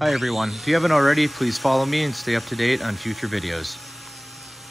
Hi everyone, if you haven't already, please follow me and stay up to date on future videos.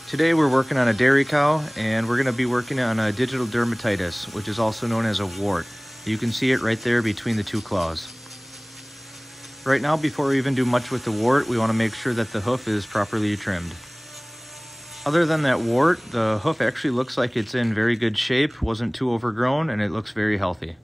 Today we're working on a dairy cow and we're going to be working on a digital dermatitis, which is also known as a wart. You can see it right there between the two claws. Right now, before we even do much with the wart, we want to make sure that the hoof is properly trimmed. Other than that wart, the hoof actually looks like it's in very good shape, wasn't too overgrown, and it looks very healthy.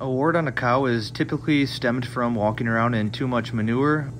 A wart on a cow is typically stemmed from walking around in too much manure.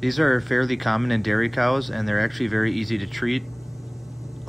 These are fairly common in dairy cows and they're actually very easy to treat.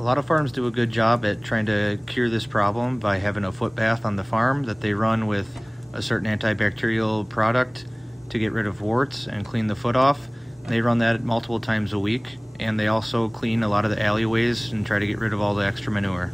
A lot of farms do a good job at trying to cure this problem by having a foot bath on the farm that they run with a certain antibacterial product to get rid of warts and clean the foot off. They run that multiple times a week and they also clean a lot of the alleyways and try to get rid of all the extra manure.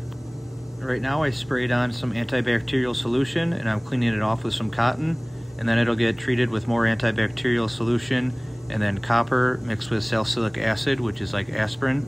Right now I sprayed on some antibacterial solution and I'm cleaning it off with some cotton and then it'll get treated with more antibacterial solution and then copper mixed with salicylic acid which is like aspirin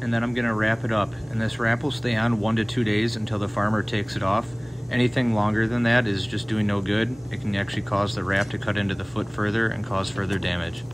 and then I'm gonna wrap it up. And this wrap will stay on one to two days until the farmer takes it off. Anything longer than that is just doing no good. It can actually cause the wrap to cut into the foot further and cause further damage.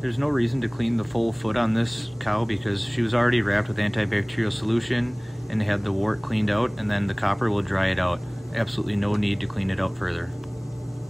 There's no reason to clean the full foot on this cow because she was already wrapped with antibacterial solution and had the wart cleaned out and then the copper will dry it out. Absolutely no need to clean it out further.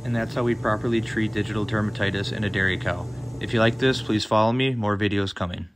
And that's how we properly treat digital dermatitis in a dairy cow. If you like this, please follow me, more videos coming.